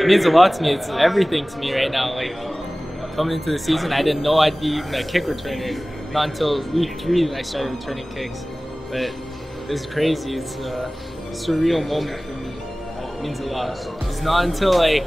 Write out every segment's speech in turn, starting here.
it means a lot to me. It's everything to me right now. Like coming into the season, I didn't know I'd be even a kick returner. Not until week three that I started returning kicks. But this is crazy. It's a surreal moment for me. It means a lot. It's not until like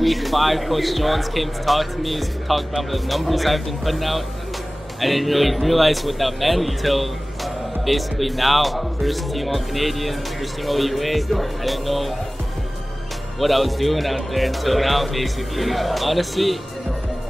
week five, Coach Jones came to talk to me, talk about the numbers I've been putting out. I didn't really realize what that meant until basically now, first team All Canadian, first team OUA. I didn't know what I was doing out there until now, basically. Honestly,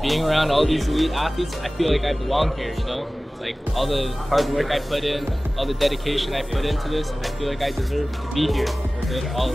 being around all these elite athletes, I feel like I belong here, you know? Like all the hard work I put in, all the dedication I put into this, I feel like I deserve to be here with all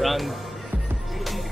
around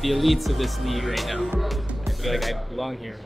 the elites of this league right now. I feel like I belong here.